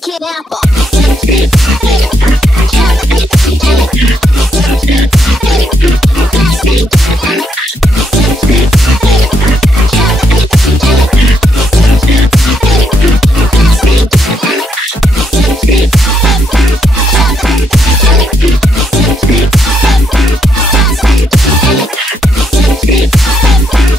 Kid Apple.